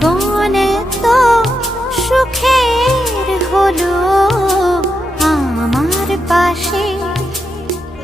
তো সুখের হলো আমার পাশে।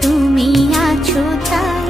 তুমি আছো তাই।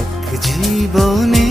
এক জীবনে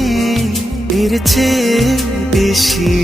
এর চেয়ে বেশি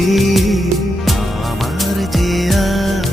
আমার যে আর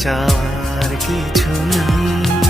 চাওয়ার কিছু নাই।